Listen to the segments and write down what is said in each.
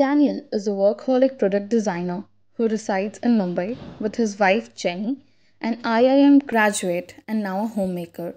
Daniel is a workaholic product designer who resides in Mumbai with his wife Jenny, an IIM graduate and now a homemaker,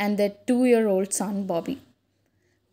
and their two year old son Bobby.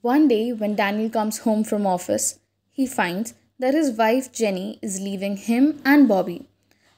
One day, when Daniel comes home from office, he finds that his wife Jenny is leaving him and Bobby.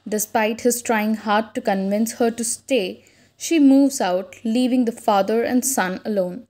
Despite his trying hard to convince her to stay, she moves out, leaving the father and son alone.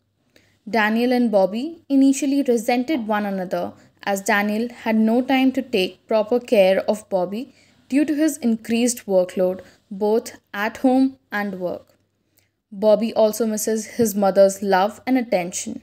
Daniel and Bobby initially resented one another as Daniel had no time to take proper care of Bobby due to his increased workload both at home and work. Bobby also misses his mother's love and attention.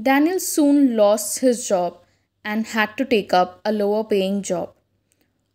Daniel soon lost his job and had to take up a lower paying job.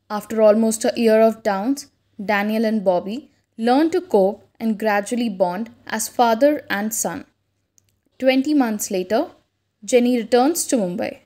After almost a year of downs, Daniel and Bobby learn to cope and gradually bond as father and son. 20 months later, Jenny returns to Mumbai.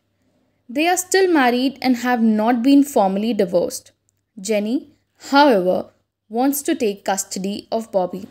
They are still married and have not been formally divorced. Jenny, however, wants to take custody of Bobby.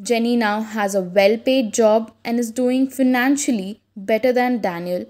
Jenny now has a well paid job and is doing financially better than Daniel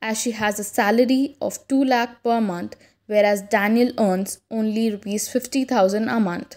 as she has a salary of 2 lakh per month whereas Daniel earns only rupees 50,000 a month.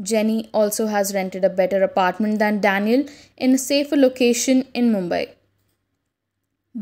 Jenny also has rented a better apartment than Daniel in a safer location in Mumbai.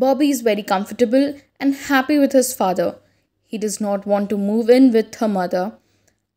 Bobby is very comfortable and happy with his father. He does not want to move in with her mother.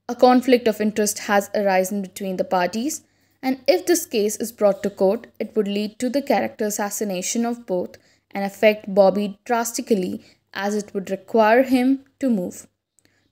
A conflict of interest has arisen between the parties, and if this case is brought to court, it would lead to the character assassination of both and affect Bobby drastically as it would require him to move.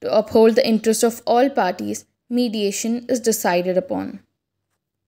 To uphold the interest of all parties, mediation is decided upon.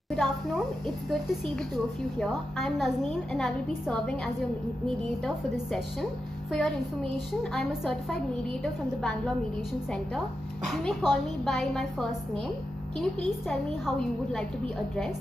Good afternoon. It's good to see the two of you here. I'm Nazneen and I will be serving as your mediator for this session. For your information, I'm a certified mediator from the Bangalore Mediation Center. You may call me by my first name. Can you please tell me how you would like to be addressed?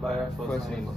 By our first, name.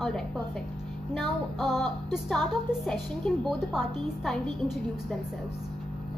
Alright, perfect. Now, uh, to start off the session, can both the parties kindly introduce themselves?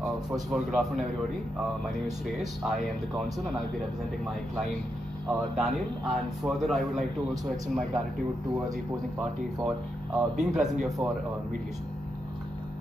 Uh, first of all, good afternoon, everybody. Uh, my name is Shreyas. I am the counsel and I'll be representing my client uh, Daniel. And further, I would like to also extend my gratitude towards the opposing party for uh, being present here for uh, mediation.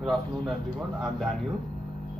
Good afternoon, everyone. I'm Daniel.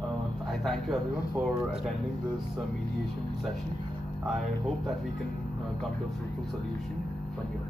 Uh, I thank you, everyone, for attending this uh, mediation session. I hope that we can uh, come to a fruitful solution from here.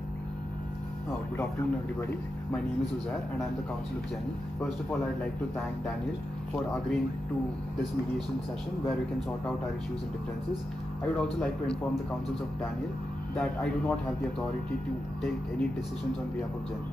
Uh, good afternoon, everybody. My name is Uzair, and I'm the counsel of Jenny. First of all, I'd like to thank Daniel for agreeing to this mediation session where we can sort out our issues and differences. I would also like to inform the counsels of Daniel that I do not have the authority to take any decisions on behalf of Jenny.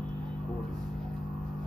Over.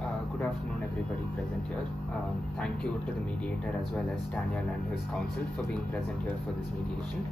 Uh, good afternoon, everybody present here. Um, thank you to the mediator as well as Daniel and his counsel for being present here for this mediation.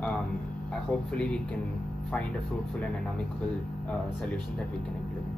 Um, uh, hopefully, we can find a fruitful and an amicable uh, solution that we can implement.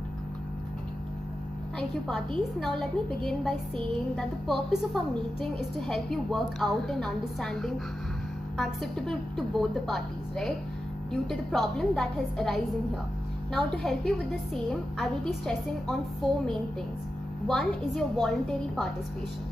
Thank you, parties. Now, let me begin by saying that the purpose of our meeting is to help you work out an understanding acceptable to both the parties, right? Due to the problem that has arisen here. Now, to help you with the same, I will be stressing on four main things. One is your voluntary participation.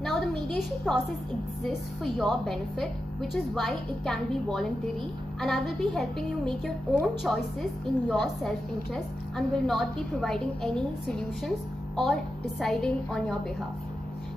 Now, the mediation process exists for your benefit, which is why it can be voluntary, and I will be helping you make your own choices in your self interest and will not be providing any solutions or deciding on your behalf.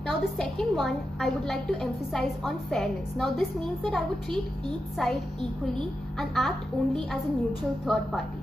Now, the second one, I would like to emphasize on fairness. Now, this means that I would treat each side equally and act only as a neutral third party.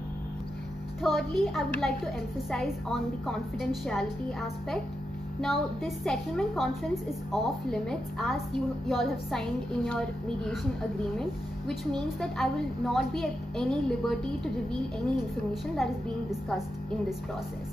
Thirdly, I would like to emphasize on the confidentiality aspect. Now, this settlement conference is off limits as you, you all have signed in your mediation agreement, which means that I will not be at any liberty to reveal any information that is being discussed in this process.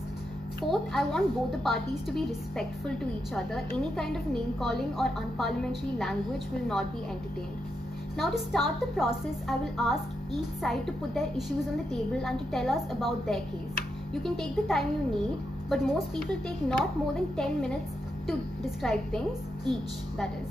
Fourth, I want both the parties to be respectful to each other. Any kind of name calling or unparliamentary language will not be entertained. Now to start the process, I will ask each side to put their issues on the table and to tell us about their case. You can take the time you need, but most people take not more than 10 minutes to describe things, each that is,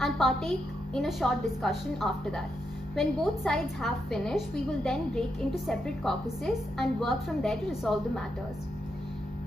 and partake in a short discussion after that. When both sides have finished, we will then break into separate caucuses and work from there to resolve the matters.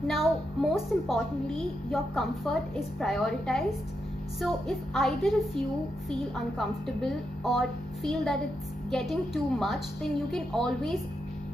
Now, most importantly, your comfort is prioritized. So if either of you feel uncomfortable or feel that it's getting too much, then you can always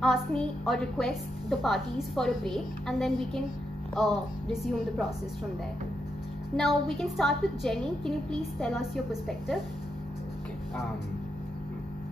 ask me or request the parties for a break and then we can uh, resume the process from there. Now we can start with Jenny. Can you please tell us your perspective? Okay. Um,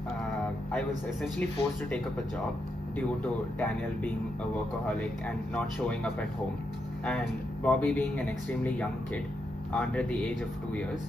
uh, I was essentially forced to take up a job due to Daniel being a workaholic and not showing up at home, and Bobby being an extremely young kid under the age of two years.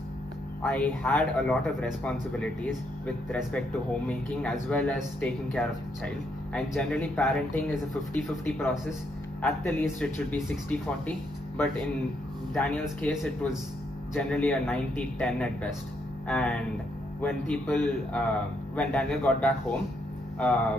I had a lot of responsibilities with respect to homemaking as well as taking care of the child. And generally, parenting is a 50 50 process. At the least, it should be 60 40. But in Daniel's case, it was generally a 90 10 at best. And when people, uh, when Daniel got back home, uh,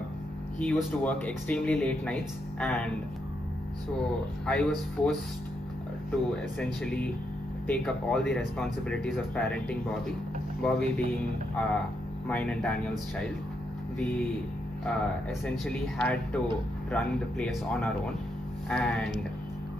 he used to work extremely late nights. And so I was forced to essentially take up all the responsibilities of parenting Bobby. Bobby being uh, mine and Daniel's child. We uh, essentially had to run the place on our own, and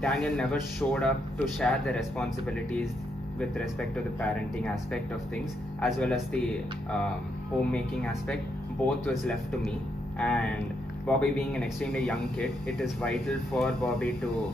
Daniel never showed up to share the responsibilities with respect to the parenting aspect of things as well as the um, homemaking aspect. Both was left to me, and Bobby being an extremely young kid, it is vital for Bobby to,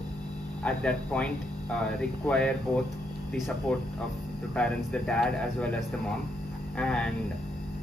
at that point, uh, require both the support of the parents, the dad as well as the mom, and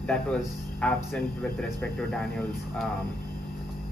that was absent with respect to Daniel's um,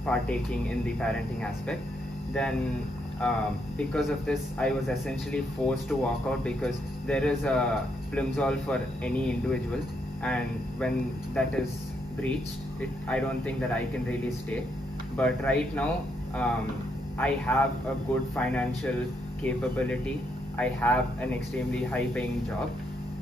partaking in the parenting aspect. Then, um, because of this, I was essentially forced to walk out because there is a plimsoll for any individual, and when that is breached, it, I don't think that I can really stay. But right now, um, I have a good financial capability I have an extremely high paying job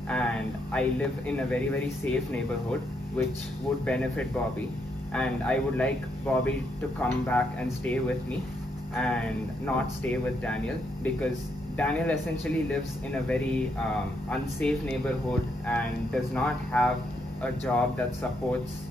and I live in a very, very safe neighborhood which would benefit Bobby. And I would like Bobby to come back and stay with me and not stay with Daniel because Daniel essentially lives in a very um, unsafe neighborhood and does not have a job that supports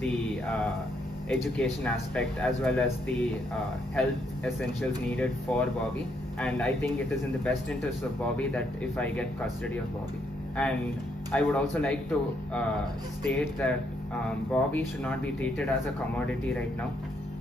the uh, education aspect as well as the uh, health essentials needed for Bobby and I think it is in the best interest of Bobby that if I get custody of Bobby. And I would also like to uh, state that um, Bobby should not be treated as a commodity right now,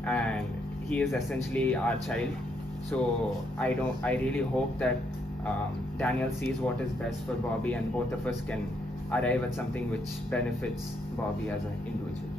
and he is essentially our child. So I don't. I really hope that um, Daniel sees what is best for Bobby, and both of us can arrive at something which benefits Bobby as an individual.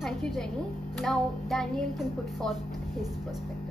Thank you, Jenny. Now Daniel can put forth his perspective.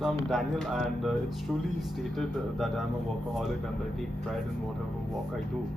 I'm Daniel, and uh, it's truly stated uh, that I'm a workaholic and I take pride in whatever work I do.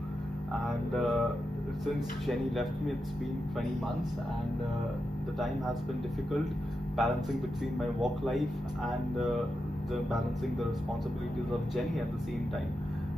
And uh, since Jenny left me, it's been 20 months, and uh, the time has been difficult balancing between my work life and uh, the balancing the responsibilities of Jenny at the same time.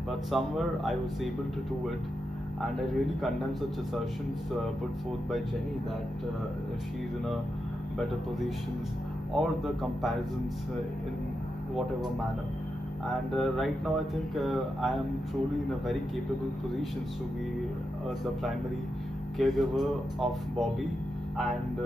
But somewhere I was able to do it, and I really condemn such assertions uh, put forth by Jenny that she's in a better position or the comparisons uh, in whatever manner. And uh, right now, I think uh, I am truly in a very capable position to be the primary caregiver of Bobby, and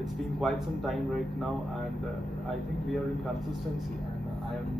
it's been quite some time right now, and I think we are in consistency, and I am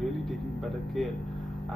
really taking better care,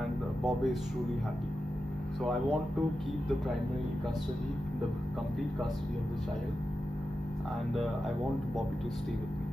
and Bobby is truly happy. So I want to keep the primary custody, the complete custody of the child, and uh, I want Bobby to stay with me.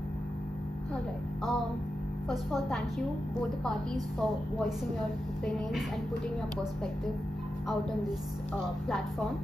Alright. Um, first of all, thank you both the parties for voicing your opinions and putting your perspective out on this uh, platform.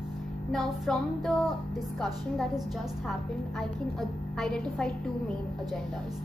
Now, from the discussion that has just happened, I can uh, identify two main agendas.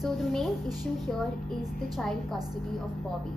So, the main issue here is the child custody of Bobby.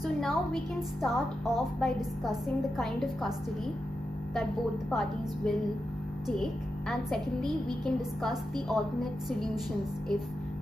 So, now we can start off by discussing the kind of custody that both the parties will take and secondly we can discuss the alternate solutions if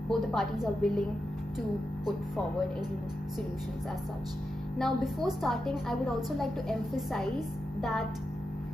both the parties are willing to put forward any solutions as such. Now before starting i would also like to emphasize that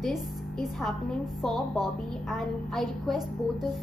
this is happening for bobby and i request both of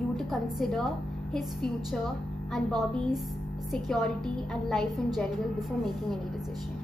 you to consider his future and bobby's security and life in general before making any decision.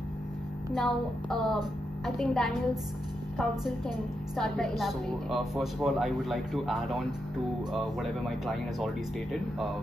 Now uh, i think daniel's counsel can start by elaborating. So, uh, first of all, I would like to add on to uh, whatever my client has already stated uh,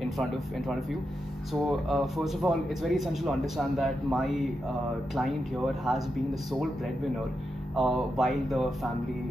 in front of in front of you. So, uh, first of all, it's very essential to understand that my uh, client here has been the sole breadwinner uh, while the family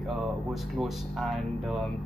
was close, and um,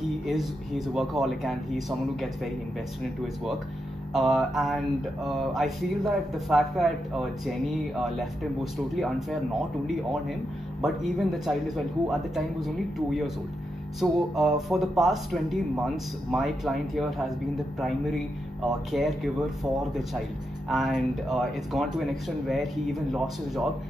he is he's a workaholic and he's someone who gets very invested into his work Uh, and uh, I feel that the fact that uh, Jenny uh, left him was totally unfair, not only on him, but even the child as well, who at the time was only two years old. So, uh, for the past 20 months, my client here has been the primary uh, caregiver for the child. And uh, it's gone to an extent where he even lost his job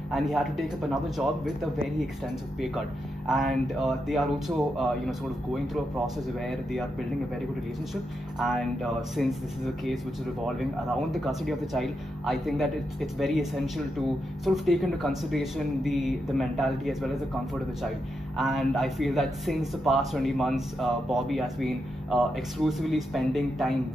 and he had to take up another job with a very extensive pay cut. And uh, they are also uh, you know sort of going through a process where they are building a very good relationship. And uh, since this is a case which is revolving around the custody of the child i think that it's, it's very essential to sort of take into consideration the the mentality as well as the comfort of the child. And i feel that since the past 20 months uh, bobby has been uh, exclusively spending time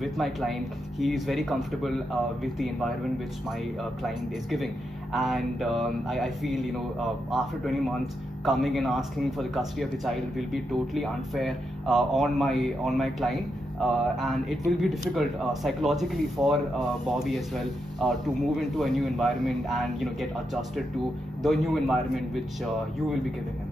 with my client he is very comfortable uh, with the environment which my client is giving and um, I, I, feel you know after 20 months coming and asking for the custody of the child will be totally unfair uh, on my on my client. Uh, and it will be difficult uh, psychologically for uh, Bobby as well uh, to move into a new environment and you know get adjusted to the new environment which uh, you will be giving him.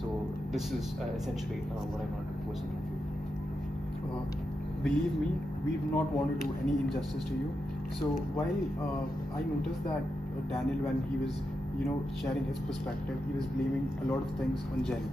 So this is essentially what I wanted to pose in front of you. Believe me, we do not want to do any injustice to you. So while I noticed that Daniel, when he was you know sharing his perspective he was blaming a lot of things on jenny.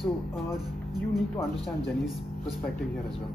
So uh, you need to understand jenny's perspective here as well.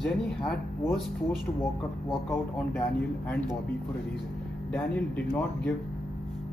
Jenny had was forced to walk up, walk out on daniel and bobby for a reason. Daniel did not give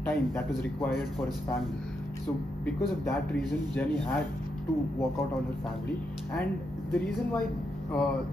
time that was required for his family. So because of that reason jenny had to walk out on her family. And the reason why uh,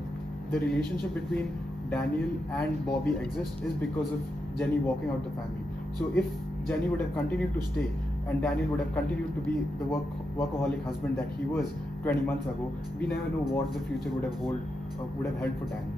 the relationship between daniel and bobby exists is because of jenny walking out the family so if Jenny would have continued to stay and Daniel would have continued to be the work, workaholic husband that he was 20 months ago, we never know what the future would have hold uh, would have held for Daniel,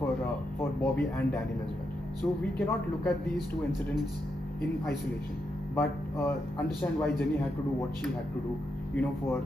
for uh, for Bobby and Daniel as well. So we cannot look at these two incidents in isolation, but uh, understand why Jenny had to do what she had to do, you know, for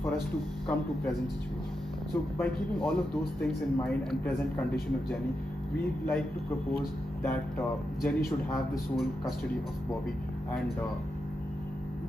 for us to come to present situation. So by keeping all of those things in mind and present condition of Jenny, we'd like to propose that uh, Jenny should have the sole custody of Bobby and uh,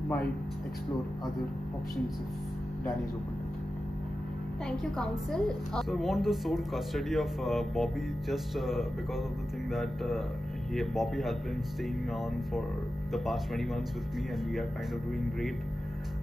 might explore other options if Danny is open to it. Thank you, Counsel. Uh, so I want the sole custody of uh, Bobby just uh, because of the thing that uh, he, Bobby has been staying on for the past 20 months with me and we are kind of doing great.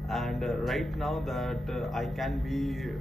And right now that I can be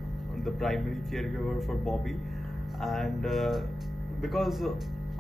the primary caregiver for Bobby. And because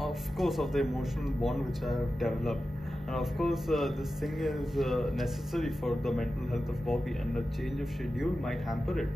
of course of the emotional bond which I have developed. And of course uh, this thing is uh, necessary for the mental health of Bobby and a change of schedule might hamper it.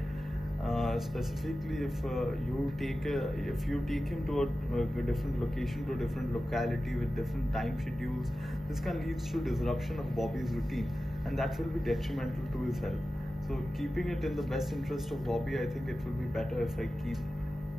Uh, specifically if uh, you take a, if you take him to a, a, different location to a different locality with different time schedules this can lead to disruption of Bobby's routine and that will be detrimental to his health so keeping it in the best interest of Bobby I think it will be better if I keep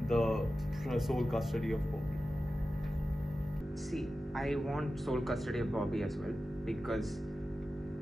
the sole custody of Bobby See, I want sole custody of Bobby as well because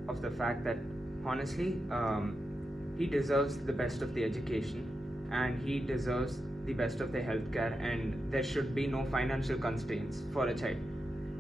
of the fact that honestly, um, he deserves the best of the education and he deserves the best of the healthcare, and there should be no financial constraints for a child.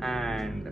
And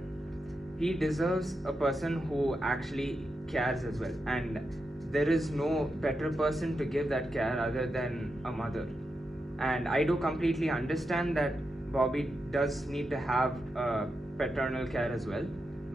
he deserves a person who actually cares as well. And there is no better person to give that care other than a mother. And I do completely understand that Bobby does need to have uh, paternal care as well.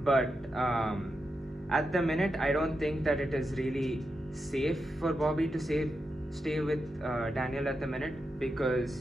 But um, at the minute, I don't think that it is really safe for Bobby to stay with uh, Daniel at the minute because,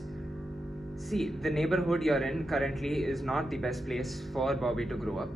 see, the neighborhood you're in currently is not the best place for Bobby to grow up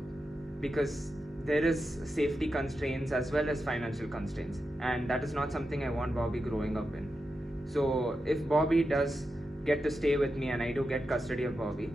because there is safety constraints as well as financial constraints, and that is not something I want Bobby growing up in. So, if Bobby does get to stay with me and I do get custody of Bobby.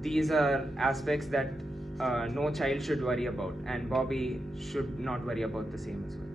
These are aspects that uh, no child should worry about, and Bobby should not worry about the same as well.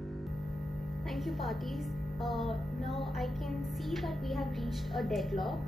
Thank you, parties. Uh, now I can see that we have reached a deadlock.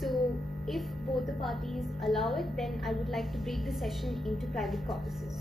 So, if both the parties allow it, then I would like to break the session into private caucuses.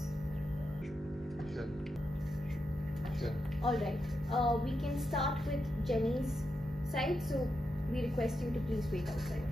Sure. All right. Uh, we can start with Jenny's side. So, we request you to please wait outside.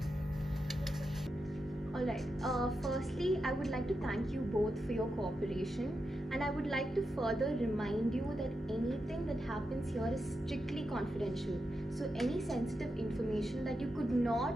Alright, uh, firstly, I would like to thank you both for your cooperation and I would like to further remind you that anything that happens here is strictly confidential. So any sensitive information that you could not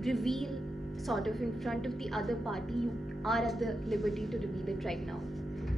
reveal sort of in front of the other party, you are at the liberty to reveal it right now.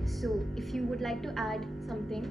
So, if you would like to add something,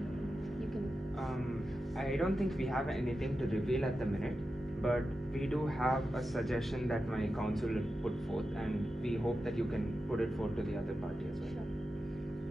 you can. Um, I don't think we have anything to reveal at the minute, but we do have a suggestion that my counsel put forth, and we hope that you can put it forth to the other party as well.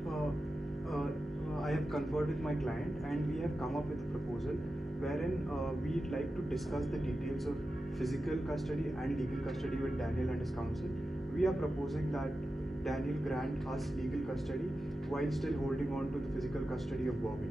Uh, uh, I have conferred with my client and we have come up with a proposal wherein uh, we'd like to discuss the details of physical custody and legal custody with Daniel and his counsel. We are proposing that Daniel grant us legal custody while still holding on to the physical custody of Bobby.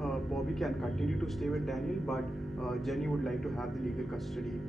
Uh, Bobby can continue to stay with Daniel, but uh, Jenny would like to have the legal custody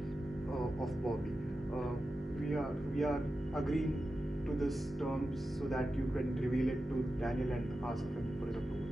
uh, of Bobby. Uh, we are we are agreeing to this terms so that you can reveal it to Daniel and ask him for his approval.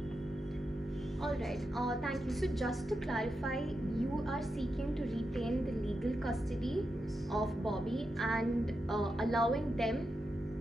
Alright, uh, thank you. So, just to clarify, you are seeking to retain the legal custody of Bobby and uh, allowing them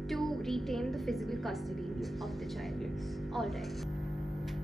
to retain the physical custody Yes. of the child. Yes. Alright.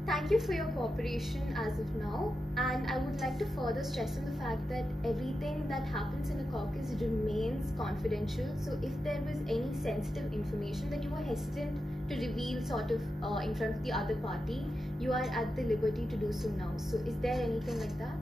Thank you for your cooperation as of now, and I would like to further stress on the fact that everything that happens in a caucus remains confidential. So, if there was any sensitive information that you were hesitant to reveal, sort of uh, in front of the other party, you are at the liberty to do so now. So, is there anything like that?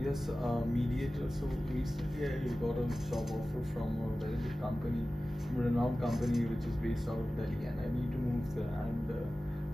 Yes, uh, mediator. So recently I got a job offer from a very big company, renowned company which is based out of Delhi, and I need to move there. And uh,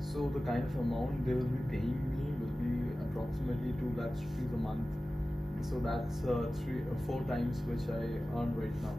so the kind of amount they will be paying me will be approximately two lakhs rupees a month. So that's uh, three, uh, four times which I earn right now,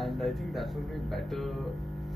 and I think that will be better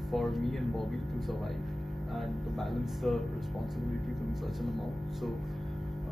for me and Bobby to survive and to balance the responsibilities in such an amount. So.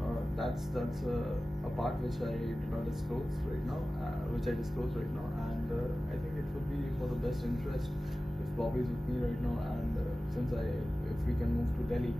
Uh, that's that's uh, a part which I do not disclose right now, uh, which I disclose right now, and uh, I think it would be for the best interest if Bobby is with me right now, and uh, since I if we can move to Delhi,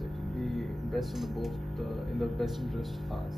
so it would be best in the both uh, in the best interest of us.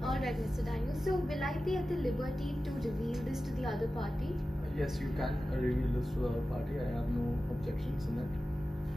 Alright, Mr. Daniel. So, will I be at the liberty to reveal this to the other party? Uh, yes, you can uh, reveal this to the other party. I have no objections in it.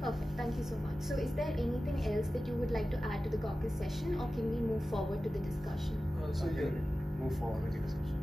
Perfect. Thank you so much. So, is there anything else that you would like to add to the caucus session, or can we move forward to the discussion? Uh, so Okay, yeah, move forward with the discussion.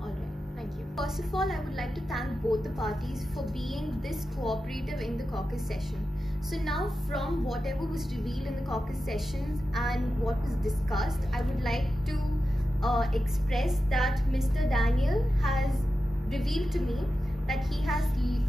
Alright, thank you. First of all, I would like to thank both the parties for being this cooperative in the caucus session. So, now from whatever was revealed in the caucus sessions and what was discussed, I would like to uh, express that Mr. Daniel has revealed to me that he has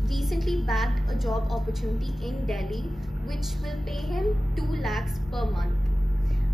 recently bagged a job opportunity in Delhi which will pay him 2 lakhs per month.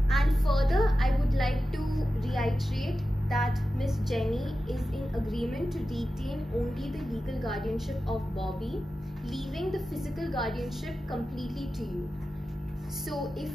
And further, I would like to reiterate that Miss Jenny is in agreement to retain only the legal guardianship of Bobby, leaving the physical guardianship completely to you. So, if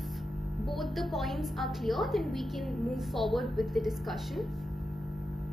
both the points are clear, then we can move forward with the discussion.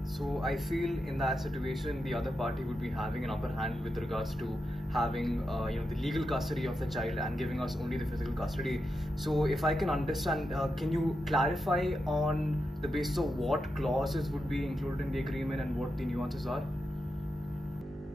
So I feel in that situation, the other party would be having an upper hand with regards to having, uh, you know, the legal custody of the child and giving us only the physical custody. So if I can understand, uh, can you clarify on the basis of what clauses would be included in the agreement and what the nuances are?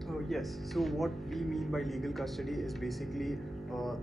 Uh, yes. So what we mean by legal custody is basically uh,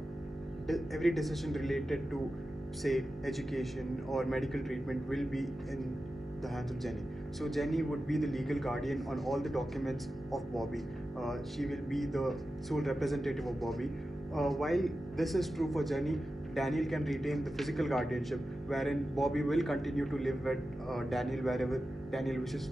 every decision related to, say, education or medical treatment will be in the hands of Jenny. So Jenny would be the legal guardian on all the documents of Bobby. Uh, she will be the sole representative of Bobby. Uh, while this is true for Jenny, Daniel can retain the physical guardianship, wherein Bobby will continue to live with uh, Daniel wherever Daniel wishes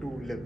to live.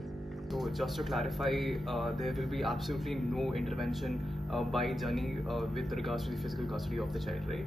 So just to clarify, uh, there will be absolutely no intervention uh, by Jenny uh, with regards to the physical custody of the child, right?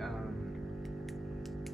Um,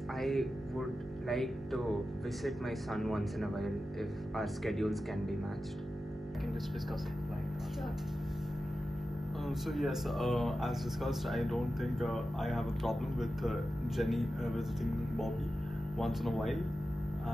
I would like to visit my son once in a while if our schedules can be matched. I can just discuss it. Right? Sure. Uh, so yes, uh, as discussed, I don't think uh, I have a problem with uh, Jenny uh, visiting Bobby once in a while,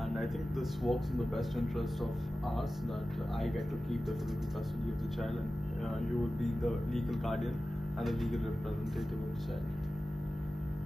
and I think this works in the best interest of us that I get to keep the physical custody of the child, and uh, you would be the legal guardian and the legal representative of the child.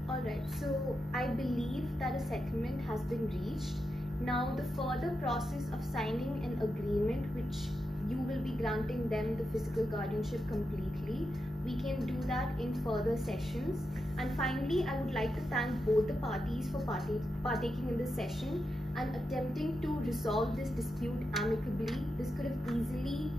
Alright, so I believe that a settlement has been reached. Now, the further process of signing an agreement which you will be granting them the physical guardianship completely. We can do that in further sessions. And finally, I would like to thank both the parties for party- partaking in this session and attempting to resolve this dispute amicably. This could have easily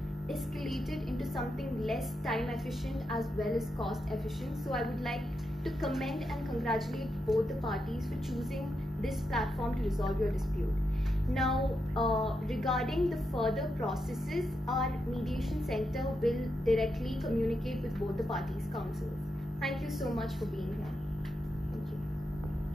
escalated into something less time efficient as well as cost efficient. So I would like to commend and congratulate both the parties for choosing this platform to resolve your dispute. Now, uh, regarding the further processes, our mediation center will directly communicate with both the parties' counsels. Thank you so much for being here. Thank you.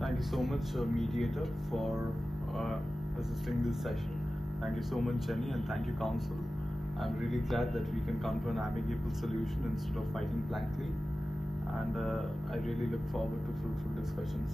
Thank you so much, uh, mediator, for uh, assisting this session. Thank you so much, Jenny, and thank you, counsel. I'm really glad that we can come to an amicable solution instead of fighting blankly. And uh, I really look forward to fruitful discussions.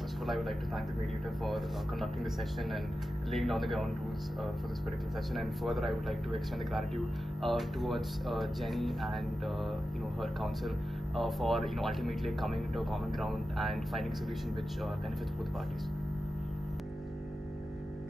First of all, I would like to thank the mediator for uh, conducting the session and laying down the ground rules uh, for this particular session. And further, I would like to extend the gratitude uh, towards uh, Jenny and uh, you know her counsel uh, for you know ultimately coming to a common ground and finding a solution which benefits both parties.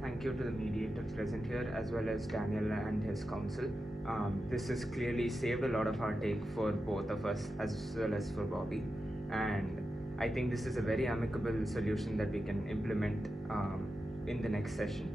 Thank you to the mediator present here as well as Daniel and his counsel. Um, this has clearly saved a lot of heartache for both of us as well as for Bobby. And I think this is a very amicable solution that we can implement um, in the next session.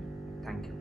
Thank you.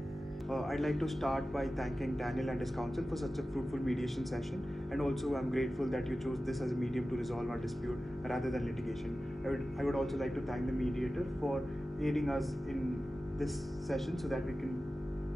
Uh, I'd like to start by thanking Daniel and his counsel for such a fruitful mediation session, and also I'm grateful that you chose this as a medium to resolve our dispute rather than litigation. I would, I would also like to thank the mediator for aiding us in this session so that we can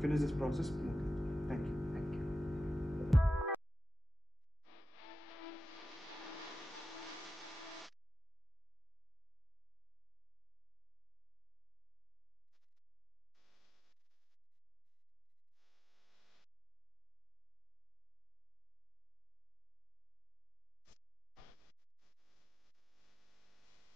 finish this process smoothly. Thank you.